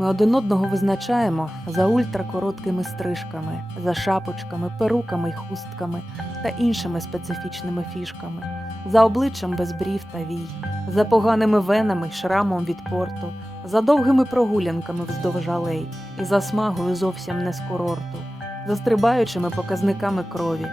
Ми один одного визначаємо за ультракороткими стрижками, за шапочками, перуками й хустками та іншими специфічними фішками, за обличчям без брів та вій, за поганими венами й шрамом від порту, за довгими прогулянками вздовж алей і за смагою зовсім не з курорту, за стрибаючими показниками крові.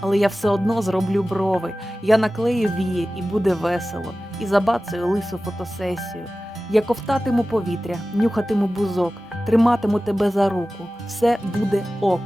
Але я все одно зроблю брови, я наклею вії, і буде весело, і забацаю лису фотосесію. Я ковтатиму повітря, нюхатиму бузок, триматиму тебе за руку. Все буде ок.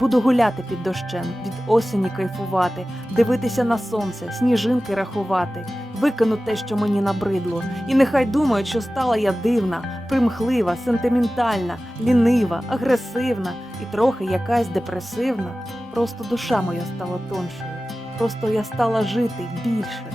Буду гуляти під дощем, від осені кайфувати, дивитися на сонце, сніжинки рахувати, викину те, що мені набридло, і нехай думають, що стала я дивна, примхлива, сентиментальна, лінива, агресивна і трохи якась депресивна. Просто душа моя стала тоншою, просто я стала жити більше.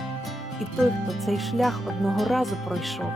І той, хто цей шлях одного разу пройшов,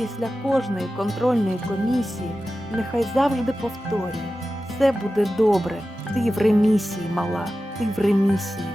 після кожної контрольної комісії, нехай завжди повторює: все буде добре, ти в ремісії, мала, ти в ремісії.